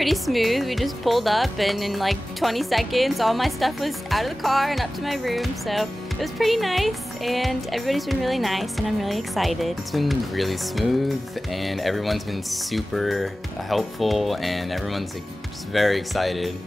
pretty smooth. We just pulled up and in like 20 seconds all my stuff was out of the car and up to my room. So it was pretty nice and everybody's been really nice and I'm really excited. It's been really smooth and everyone's been super helpful and everyone's just very excited.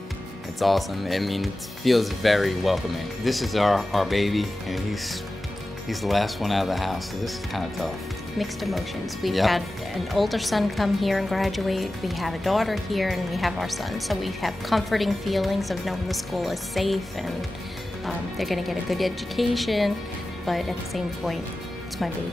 It's awesome. I mean, it feels very welcoming. This is our, our baby and he's, he's the last one out of the house, so this is kind of tough mixed emotions. We've Yep. had an older son come here and graduate. We have a daughter here, and we have our son. So we have comforting feelings of knowing the school is safe and um, they're going to get a good education. But at the same point, it's my baby.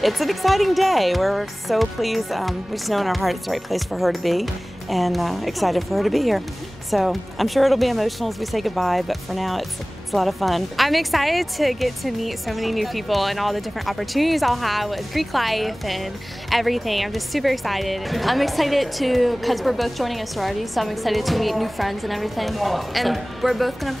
It's an exciting day. We're so pleased. Um, we just know in our heart it's the right place for her to be and uh, excited for her to be here. So I'm sure it'll be emotional as we say goodbye, but for now it's, it's a lot of fun. I'm excited to get to meet so many new people and all the different opportunities I'll have with Greek life and everything. I'm just super excited. I'm excited to, because we're both joining a sorority, so I'm excited to meet new friends and everything. And we're both going to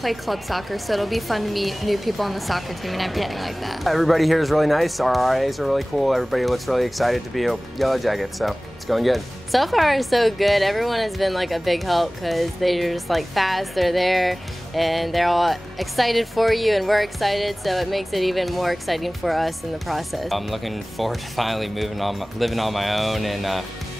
play club soccer, so it'll be fun to meet new people on the soccer team and everything like that. Everybody here is really nice. Our RAs are really cool. Everybody looks really excited to be a Yellow Jacket, so it's going good. So far, so good. Everyone has been like a big help because they're just like fast, they're there, and they're all excited for you, and we're excited, so it makes it even more exciting for us in the process. I'm looking forward to finally moving on, my, living on my own and uh,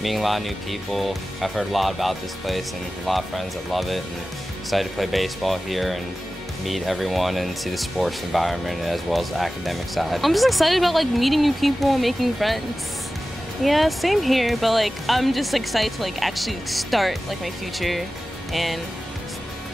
meeting a lot of new people. I've heard a lot about this place and a lot of friends that love it, and excited to play baseball here and meet everyone and see the sports environment as well as the academic side. I'm just excited about like meeting new people and making friends. Yeah, same here, but like I'm just excited to like actually start like my future and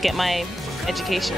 get my education.